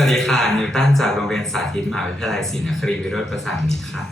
วัสดีค่ะ นิวตันจากโรงเรียนสาธิตมหาวิทยาลัยศรีนครินทร์วิโรธประสานมิตรค่ะ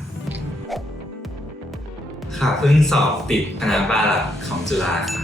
ค่ะเพิ่งสอบติดคณะบาลัดของจุฬาค่ะ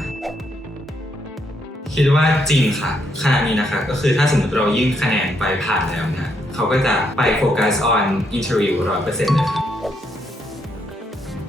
คิดว่าจริงค่ะขณะนี้นะคะ ก็คือถ้าสมมติเรายื่นคะแนนไปผ่านแล้วเนี่ยเขาก็จะไปโฟกัส on interview ร้อยเปอร์เซ็นต์เลยค่ะ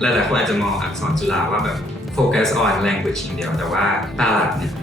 หลายๆคนอาจจะมองอักษรจุฬาว่าแบบโฟกัส on language อย่างเดียว แต่ว่าบาลัดเนี่ย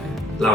เรา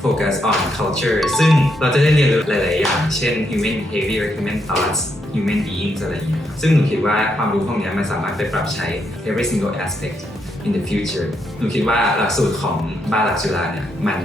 โฟกัส on culture ซึ่งเราจะได้เรียนรู้หลาย ๆ อย่าง เช่น human behavior human thoughts human beings อะไรอย่างเงี้ยซึ่งหนูคิดว่าความรู้พวกนี้มันสามารถไปปรับใช้ every single aspect in the future หนูคิดว่าหลักสูตรของบาหลักจุฬาเนี่ยมัน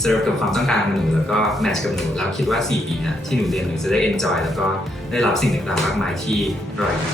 เซิร์ฟกับความต้องการของหนูแล้วก็แมทช์กับหนูแล้วคิดว่า 4 ปีเนะที่หนูเรียนหนูจะได้ enjoy แล้วก็ได้รับสิ่งต่างๆมากมายที่รออยู่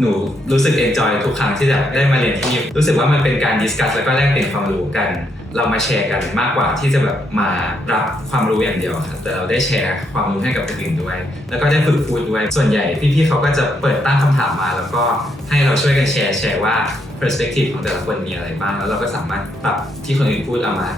หนูรู้สึกเอนจอยทุกครั้งที่แบบได้มาเรียนที่นี่รู้สึกว่ามันเป็นการดิสคัสแล้วก็แลกเปลี่ยนความรู้กัน เรามาแชร์กันมากกว่าที่จะแบบมารับความรู้อย่างเดียวครับแต่เราได้แชร์ความรู้ให้กับคนอื่นด้วย แล้วก็ได้ฝึกพูดด้วยส่วนใหญ่พี่ๆเขาก็จะเปิดตั้งคำถามมา แล้วก็ให้เราช่วยกันแชร์แชร์ว่า perspective ของแต่ละคนมีอะไรบ้าง แล้วเราก็สามารถปรับที่คนอื่นพูดเอามา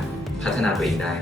พัฒนาตัวเองได้